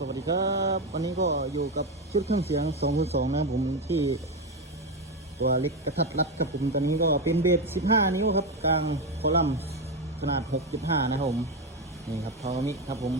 สวัสดีครับ วันนี้ก็อยู่กับชุดเครื่องเสียง2คูณ2นะครับผมที่ตัวเล็กกระทัดรัดครับผมตอนนี้ก็เป็นเบส15 นิ้วครับ กลางคอลัมน์ขนาด 6.5 นะครับผมนี่ครับพาวมิครับผม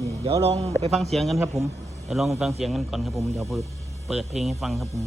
นี่เดี๋ยวลองไปฟังเสียงกันครับผมเดี๋ยวลองไปฟังเสียงกันก่อนครับผมเดี๋ยวเปิดเปิดเพลงให้ฟังครับผม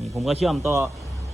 นี่ผมก็เชื่อมต่อ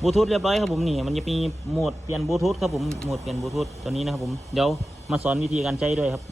บลูทูธเรียบร้อยครับผมนี่มันจะมีโหมดเปลี่ยนบลูทูธครับผมโหมดเปลี่ยนบลูทูธตัวนี้นะครับผมเดี๋ยวมาสอนวิธีการใช้ด้วยครับ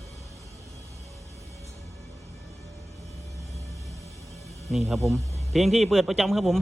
นี่ครับผม เพลงที่เปิดประจำครับผม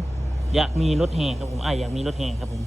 อยากมีรถแห่ครับผมไอ้ายอยากมีรถแห่ครับผม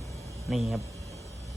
นี่ครับ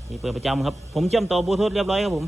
ที่เปิดประจำครับ ผมเชื่อมต่อบลูทูธเรียบร้อยครับผม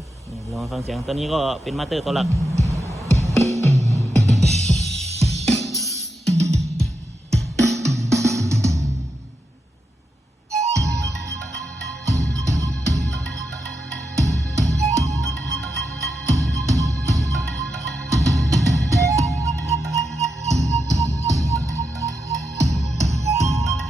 ลองฟังเสียงตอนนี้ก็เป็นมาสเตอร์ตัวหลัก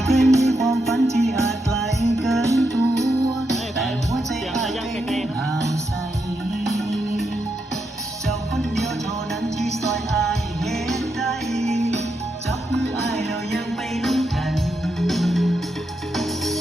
อายเคยมีความฝันที่อาจไกลเกินตัว แต่หัวใจอายเป็นอ่าวใส เจ้าคนเดียวเท่านั้นที่ซอยอายเห็นใจจับมืออายแล้วยังไปน้ำกัน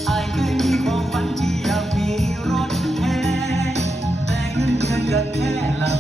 อายเคยมีความฝันที่อยากมีรถแห่แต่เงินเดือนก็แค่หลัก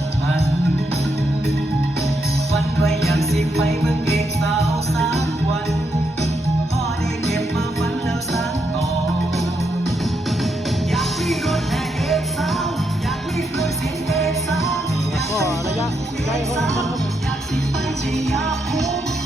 สิไปที่ยาคู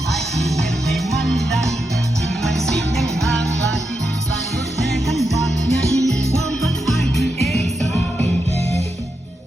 ไอ้ที่เห็นให้มันดังถึงมันสิยังห่างไกลสั่งรถแห่กันบักใหญ่ความกสาว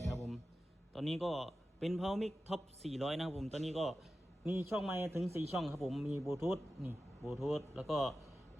ครับผมตอนนี้ก็เป็น p o w e r Mic Top 400 นะครับผม ตอนนี้ก็มีช่องไมค์ถึง 4 ช่องครับผม มีบลูทูธนี่บลูทูธแล้วก็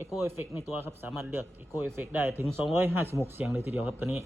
Echo Effect ในตัวครับ สามารถเลือก Echo Effect ได้ถึง 256 เสียงเลยทีเดียวครับตัวนี้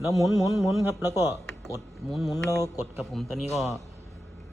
แล้วหมุนหมุนหมุนครับ แล้วก็กดหมุนหมุนแล้วกดครับผม ตอนนี้ก็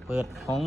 เปิดของ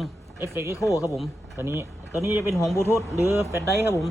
Effect Echo ครับผม ตัวนี้ ตัวนี้จะเป็นของบลูทูธหรือแฟลชไดร์ครับผม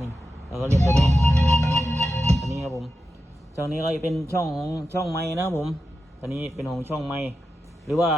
นี่แล้วก็เรียกตัวนี้ ตัวนี้ครับผม ช่องนี้ก็จะเป็นช่องของช่องไม้นะครับผมตอนนี้เป็นของช่องไม้หรือว่า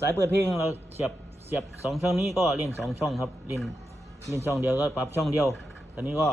สายเปิดเพลงเราเสียบเสียบสองช่องนี้ก็เล่นสองช่องครับ เล่นเล่นช่องเดียวก็ปรับช่องเดียว ตอนนี้ก็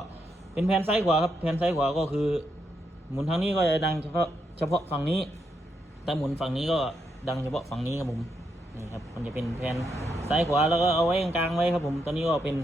เป็นแผ่นซ้ายขวาครับ แผ่นซ้ายขวาก็คือ หมุนทางนี้ก็จะดังเฉพาะเฉพาะฝั่งนี้ แต่หมุนฝั่งนี้ก็ดังเฉพาะฝั่งนี้ครับผม นี่ครับ มันจะเป็นแผ่นซ้ายขวาแล้วก็เอาไว้กลางๆไว้ครับผม ตอนนี้ก็เป็น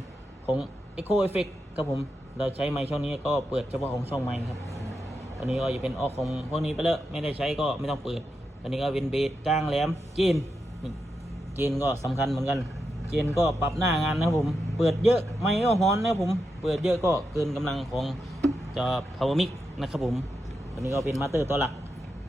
ของ Echo Effect ครับผม เราใช้ไมค์ช่องนี้ก็เปิดเฉพาะของช่องไมค์ครับ ตอนนี้ก็จะเป็นออกของพวกนี้ไปแล้ว ไม่ได้ใช้ก็ไม่ต้องเปิด ตอนนี้ก็เป็นเบสกลางแหลมเกนนี่เกนก็สำคัญเหมือนกัน เกนก็ปรับหน้างานนะครับผม เปิดเยอะไม่ก็ฮอนนะครับผม เปิดเยอะก็เกินกำลังของจะ power mic นะครับผม ตอนนี้ก็เป็นมาสเตอร์ตัวหลัก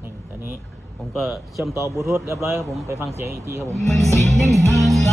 นี่ตอนนี้ ผมก็เชื่อมต่อบลูทูธเรียบร้อยครับผมไปฟังเสียงอีกทีครับผมมันสิยังห่างไกล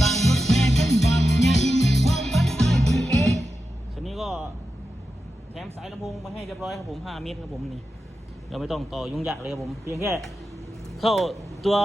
สั่งรถแห่กันบักใหญ่ความฝันไอ้คือเอกชุดนี้ก็แถมสายลำโพงมาให้เรียบร้อยครับผม5เมตรครับผมนี่เราไม่ต้องต่อยุ่งยากเลยครับผม เพียงแค่เข้าตัว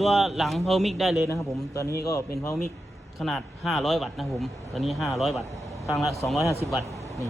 ตัวหลัง power mic ได้เลยนะครับผม ตอนนี้ก็เป็น power mic ขนาด 500 วัตต์นะครับผม ตอนนี้ 500 วัตต์ข้างละ 250 วัตต์ นี่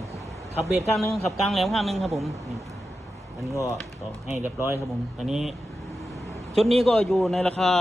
ขับเบสข้างหนึง ขับกลางแหลมข้างหนึงครับผมนี่ อันนี้ก็ต่อให้เรียบร้อยครับผมตอนนี้ ชุดนี้ก็อยู่ในราคา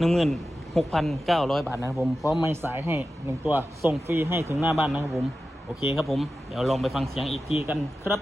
16,900บาทนะครับผมพร้อมไม้สายให้หนึ่งตัวส่งฟรีให้ถึงหน้าบ้านนะครับผม โอเคครับผม เดี๋ยวลองไปฟังเสียงอีกทีกันครับ